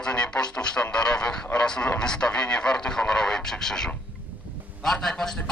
Wprowadzenie pocztów sztandarowych oraz wystawienie warty honorowej przy krzyżu. Warta poczty!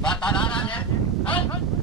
Warta na ramię!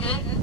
Do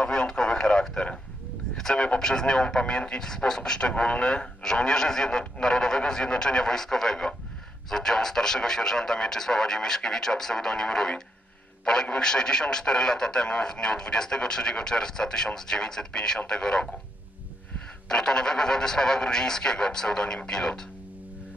ma wyjątkowy charakter. Chcemy poprzez nią upamiętnić w sposób szczególny żołnierzy Zjedno- Narodowego Zjednoczenia Wojskowego z oddziału starszego sierżanta Mieczysława Dziemiszkiewicza pseudonim Rój, poległych 64 lata temu w dniu 23 czerwca 1950 roku. Plutonowego Władysława Grudzińskiego pseudonim Pilot,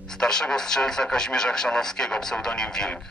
starszego strzelca Kazimierza Chrzanowskiego pseudonim Wilk,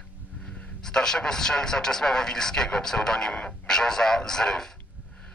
starszego strzelca Czesława Wilskiego, pseudonim Brzoza Zryw,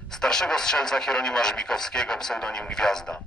starszego strzelca Hieronima Żbikowskiego, pseudonim Gwiazda.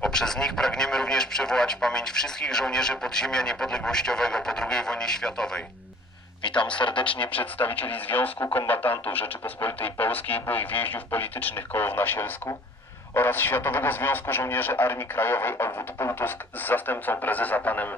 Poprzez nich pragniemy również przywołać pamięć wszystkich żołnierzy podziemia niepodległościowego po II wojnie światowej. Witam serdecznie przedstawicieli Związku Kombatantów Rzeczypospolitej Polskiej i byłych więźniów politycznych Kołów na Sielsku oraz Światowego Związku Żołnierzy Armii Krajowej Olwód Półtusk z zastępcą prezesa panem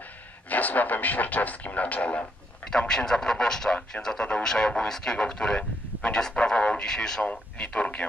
Wiesławem Świerczewskim na czele. Witam księdza proboszcza, księdza Tadeusza Jabłońskiego, który będzie sprawował dzisiejszą liturgię.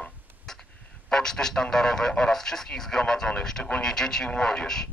Poczty sztandarowe oraz wszystkich zgromadzonych, szczególnie dzieci i młodzież.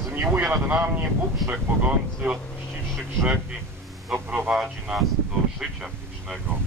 Zmiłuje nad nami Bóg Wszechmogący, odpuściwszy grzechy, doprowadzi nas do życia wiecznego.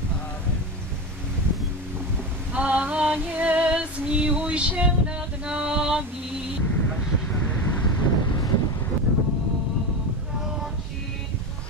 Panie, zmiłuj się nad nami.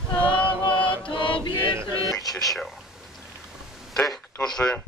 Chwała Tobie, Chryste. Się. Którzy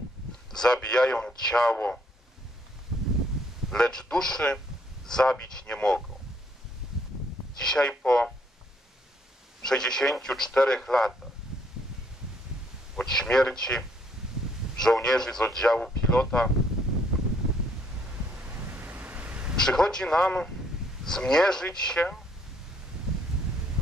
zabijają ciało, lecz duszy zabić nie mogą. Dzisiaj po 64 latach od śmierci żołnierzy z oddziału pilota przychodzi nam zmierzyć się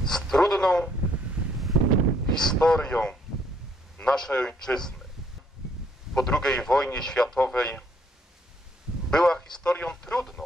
z trudną historią naszej ojczyzny po II wojnie światowej była historią trudną,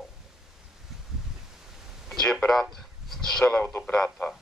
gdzie brat strzelał do brata,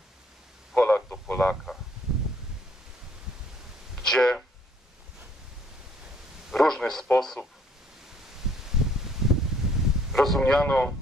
Polak do Polaka, gdzie w różny sposób rozumiano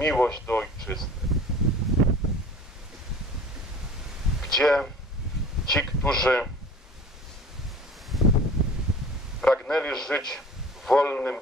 miłość do ojczyzny, gdzie ci, którzy pragnęli żyć w wolnym,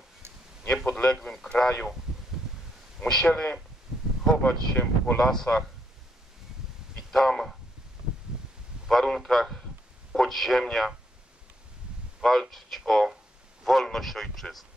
niepodległym kraju, musieli chować się po lasach i tam w warunkach podziemia walczyć o wolność ojczyzny.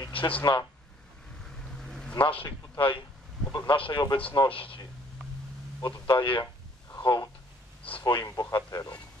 Ojczyzna w naszej tutaj, w naszej obecności oddaje hołd swoim bohaterom.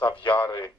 końca wiary.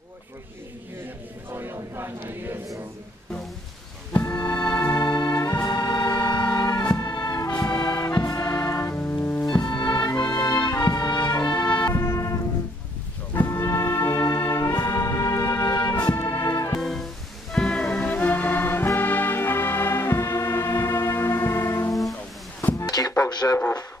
Pogrzebów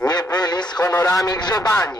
nie byli z honorami grzebani.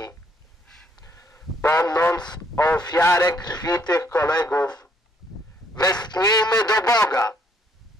O ofiarę krwi tych kolegów, westchnijmy do Boga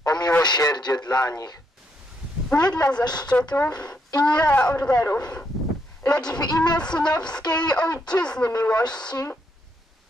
o miłosierdzie dla nich. Nie dla zaszczytów i nie dla orderów, lecz w imię synowskiej ojczyzny miłości,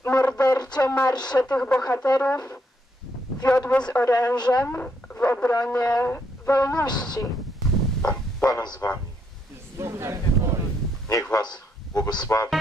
mordercze marsze tych bohaterów wiodły z orężem w obronie wolności. Pan z wami. Niech was błogosławi.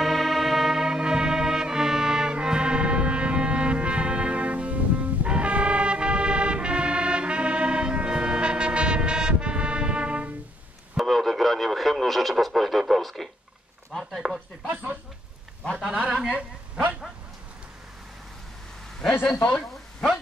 Odegraniem hymnu Rzeczypospolitej Polskiej. Wartaj poczty, baczność! Warta na ramię, broń! Prezentuj, broń!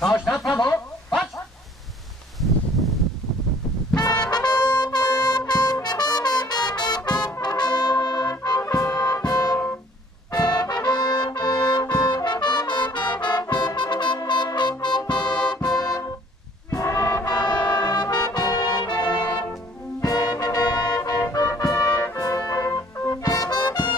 Kość na prawo,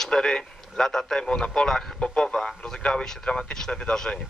64 lata temu na polach Popowa rozegrały się dramatyczne wydarzenia.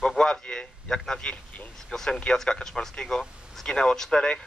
W Obławie, jak na wilki, z piosenki Jacka Kaczmarskiego zginęło czterech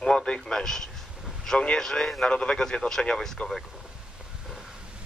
młodych mężczyzn, żołnierzy Narodowego Zjednoczenia Wojskowego.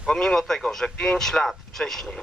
Pomimo tego, że pięć lat wcześniej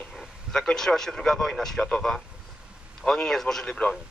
zakończyła się II wojna światowa, oni nie złożyli broni.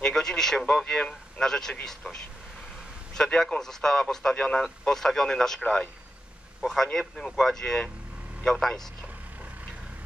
Nie godzili się bowiem na rzeczywistość, przed jaką została postawiony nasz kraj po haniebnym układzie jałtańskim.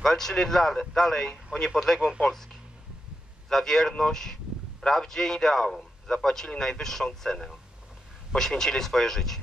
Walczyli dale, dalej o niepodległą Polskę. Za wierność, prawdzie i ideałom zapłacili najwyższą cenę. Poświęcili swoje życie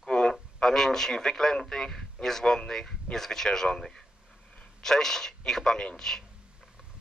ku pamięci wyklętych, niezłomnych, niezwyciężonych. Cześć ich pamięci.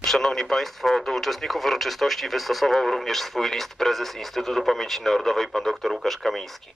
Szanowni Państwo, do uczestników uroczystości wystosował również swój list prezes Instytutu Pamięci Narodowej, pan dr Łukasz Kamiński.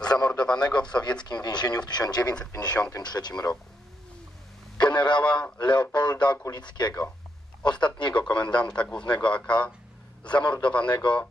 Zamordowanego w sowieckim więzieniu w 1953 roku. Generała Leopolda Kulickiego, ostatniego komendanta głównego AK, zamordowanego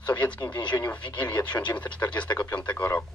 w sowieckim więzieniu w Wigilię 1945 roku.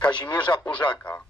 Kazimierza Pużaka,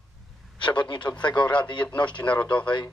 przewodniczącego Rady Jedności Narodowej,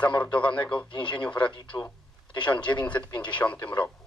zamordowanego w więzieniu w Rawiczu w 1950 roku.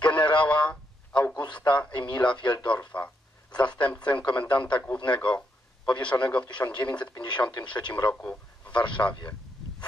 Generała Augusta Emila Fieldorfa, zastępcę komendanta głównego powieszonego w 1953 roku w Warszawie.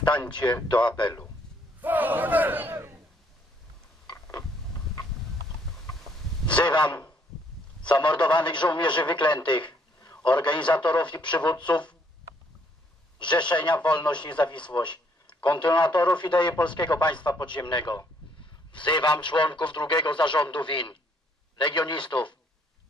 Stańcie do apelu. Wzywam zamordowanych żołnierzy wyklętych, organizatorów i przywódców Zrzeszenia Wolność i Niezawisłość, kontynuatorów idei Polskiego Państwa Podziemnego. Wzywam członków drugiego zarządu WIN, legionistów,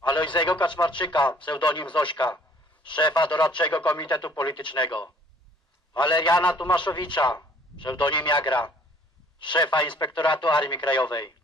Alojzego Kaczmarczyka, pseudonim Zośka, szefa doradczego komitetu politycznego, Waleriana Tomaszowicza, pseudonim Jagra, szefa inspektoratu Armii Krajowej,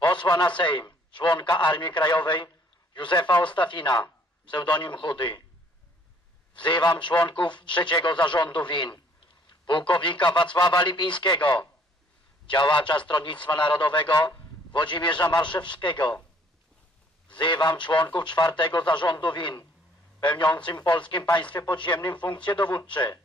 posła na Sejm, członka Armii Krajowej Józefa Ostafina, pseudonim Chudy. Wzywam członków trzeciego zarządu WIN, pułkownika Wacława Lipińskiego, działacza Stronnictwa Narodowego Włodzimierza Marszewskiego. Wzywam członków czwartego zarządu WIN, pełniącym w polskim państwie podziemnym funkcje dowódcze,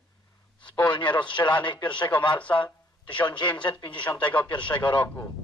wspólnie rozstrzelanych 1 marca 1951 roku.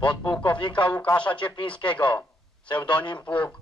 Podpułkownika Łukasza Cieplińskiego, pseudonim Pług,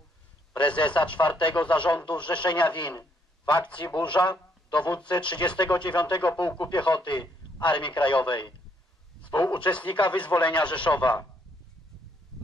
prezesa czwartego zarządu Zrzeszenia WIN w akcji Burza, dowódcy 39 Pułku Piechoty Armii Krajowej, współuczestnika wyzwolenia Rzeszowa,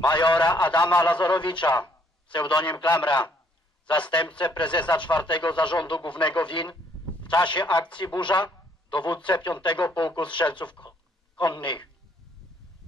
majora Adama Lazorowicza, pseudonim Klamra, zastępcę prezesa czwartego zarządu głównego WIN w czasie akcji Burza, dowódcę 5 Pułku Strzelców Konnych,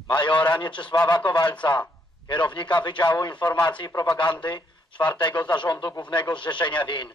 majora Mieczysława Kowalca, kierownika Wydziału Informacji i Propagandy czwartego Zarządu Głównego Zrzeszenia Win,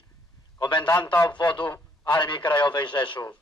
komendanta obwodu Armii Krajowej Rzeszów,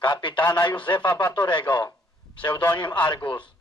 kapitana Józefa Batorego, pseudonim Argus,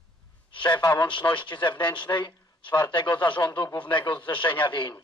szefa łączności zewnętrznej czwartego Zarządu Głównego Zrzeszenia Win,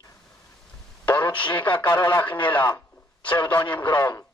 porucznika Karola Chmiela, pseudonim Grom,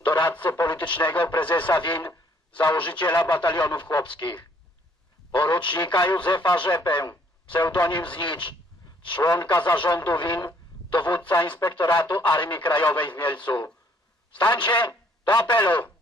doradcę politycznego prezesa WIN, założyciela batalionów chłopskich, porucznika Józefa Rzepę, pseudonim Znicz, członka zarządu WIN, dowódca Inspektoratu Armii Krajowej w Mielcu. Stańcie do apelu!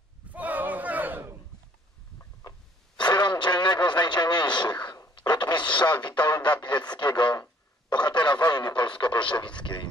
Wzywam dzielnego z najdzielniejszych, rotmistrza Witolda Pileckiego, bohatera wojny polsko-bolszewickiej,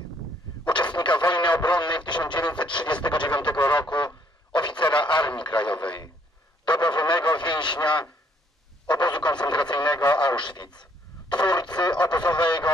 uczestnika wojny obronnej w 1939 roku, oficera Armii Krajowej, dobrowolnego więźnia obozu koncentracyjnego Auschwitz, twórcy obozowego,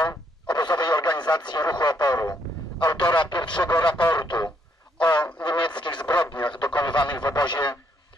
obozowej organizacji ruchu oporu, autora pierwszego raportu o niemieckich zbrodniach dokonywanych w obozie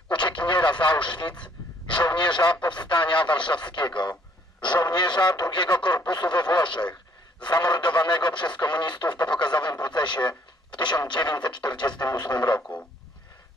uciekiniera z Auschwitz, żołnierza powstania warszawskiego, żołnierza drugiego korpusu we Włoszech, zamordowanego przez komunistów po pokazowym procesie w 1948 roku.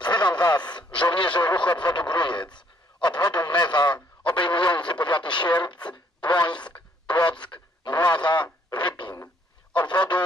Wzywam Was, żołnierze ruchu obwodu Grójec, obwodu Mewa, obejmujący powiaty Sierpc, Błońsk, Płock, Mława, Rypin, obwodu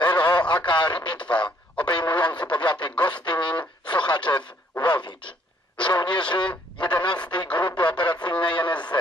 ROAK Rybitwa, obejmujący powiaty Gostynin, Sochaczew, Łowicz. Żołnierzy 11 Grupy Operacyjnej NSZ.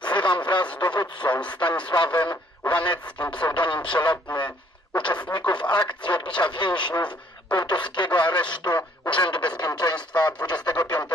Wzywam wraz z dowódcą Stanisławem Łaneckim, pseudonim Przelotny, uczestników akcji odbicia więźniów półtuskiego aresztu Urzędu Bezpieczeństwa 25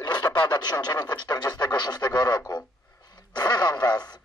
listopada 1946 roku. Wzywam Was,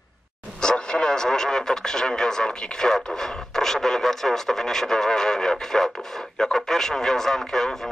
Za chwilę złożymy pod krzyżem wiązanki kwiatów. Proszę delegację o ustawienie się do złożenia kwiatów. Jako pierwszą wiązankę w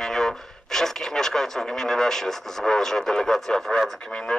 mieszkańców gminy Nasielsk złoży delegacja władz gminy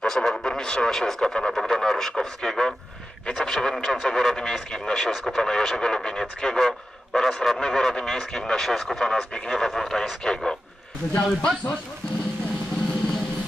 w osobach burmistrza Nasielska pana Bogdana Ruszkowskiego, wiceprzewodniczącego Rady Miejskiej w Nasielsku pana Jerzego Lubienieckiego oraz radnego Rady Miejskiej w Nasielsku pana Zbigniewa Wultańskiego. Wydziały!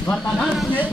Batalanie!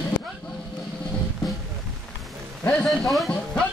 Prezentuj!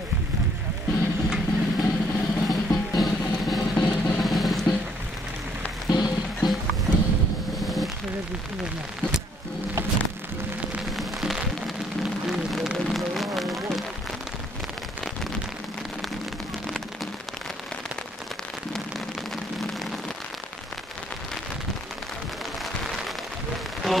Po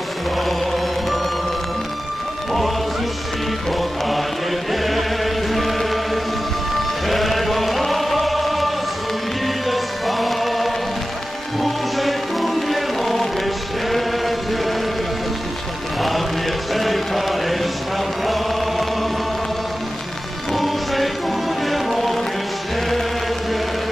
cóż ci kochanie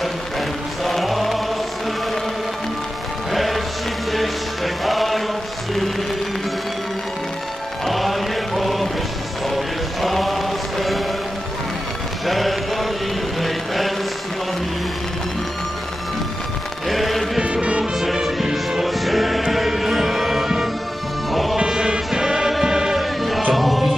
Shukran Salam.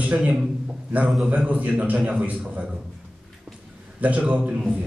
Z podkreśleniem Narodowego Zjednoczenia Wojskowego. Dlaczego o tym mówię?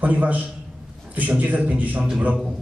Ponieważ w 1950 roku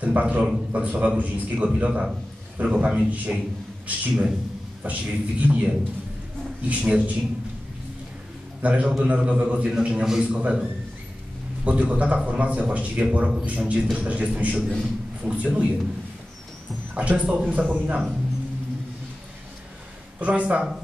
ten patrol Władysława Gruzińskiego, pilota, którego pamięć dzisiaj czcimy, właściwie w Wigilię ich śmierci, należał do Narodowego Zjednoczenia Wojskowego bo tylko taka formacja właściwie po roku 1947 funkcjonuje. A często o tym zapominamy. Proszę Państwa,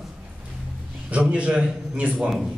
żołnierze niezłomni,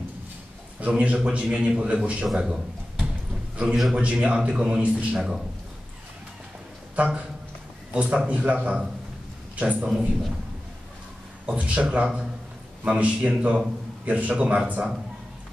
żołnierze podziemia niepodległościowego, żołnierze podziemia antykomunistycznego. Tak w ostatnich latach często mówimy. Od trzech lat mamy święto 1 marca,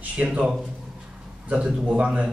święto zatytułowane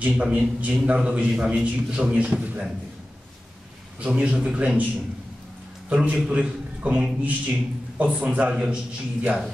Dzień, Pamię- Dzień Narodowy Dzień Pamięci Żołnierzy Wyklętych. Żołnierze wyklęci to ludzie, których komuniści odsądzali od czci i wiary.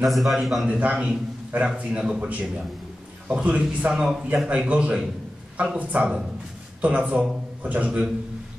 Nazywali bandytami reakcyjnego podziemia, o których pisano jak najgorzej albo wcale. To, na co chociażby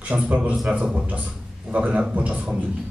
ksiądz proboszcz zwracał podczas, uwagę na, podczas homilii.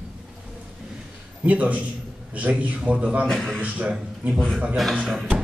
Nie dość, że ich mordowano, to jeszcze nie pozostawiano się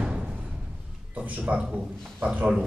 to w przypadku patrolu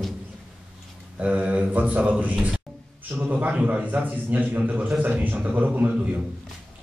e, Władysława Gruzińskiego. Przygotowaniu realizacji z dnia 9 czerwca 50 roku melduję,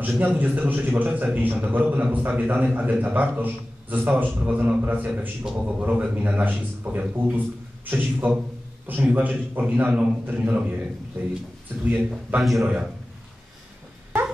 że dnia 23 czerwca 50 roku na podstawie danych agenta Bartosz została przeprowadzona operacja we wsi Popowo-Borowe, gmina Nasisk, powiat Półtusk, przeciwko, proszę mi wybaczyć oryginalną terminologię, tutaj cytuję, bandzie Roja.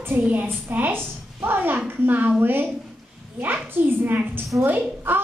Ty jesteś? Polak mały. Jaki znak twój?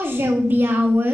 Orzeł biały.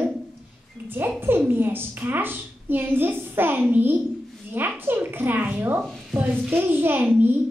Gdzie ty mieszkasz? Między swemi. W jakim kraju? Polskiej ziemi.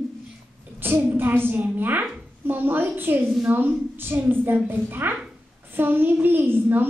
Czym ta ziemia? Mą ojczyzną. Czym zdobyta? Krwią mi blizną.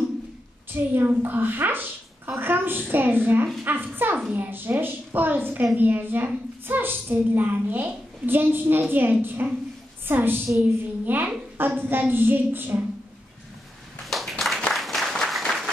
Czy ją kochasz? Kocham szczerze. A w co wierzysz? Polskę wierzę. Coś ty dla niej? Wdzięczne dziecię. Coś jej winien? Oddać życie.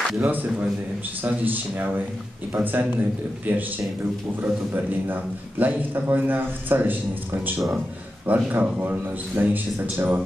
Gdy losy wojny przysądzić się miały i pancerny pierścień był powrotu Berlina, dla nich ta wojna wcale się nie skończyła. Walka o wolność dla nich się zaczęła.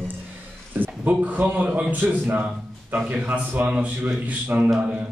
Bóg, honor, ojczyzna. Takie hasła nosiły ich sztandary.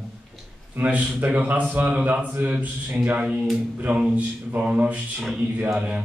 W myśl tego hasła rodacy przysięgali bronić wolności i wiary.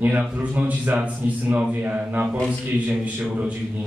Nie na próżno ci zacni synowie na polskiej ziemi się urodzili.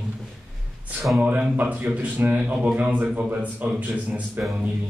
Z honorem patriotyczny obowiązek wobec ojczyzny spełnili.